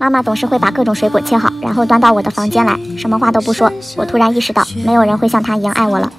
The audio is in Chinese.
妈妈总是会把各种水果切好然后端到我的房间来什么话都不说。我突然意识到没有人会像她一样爱我了。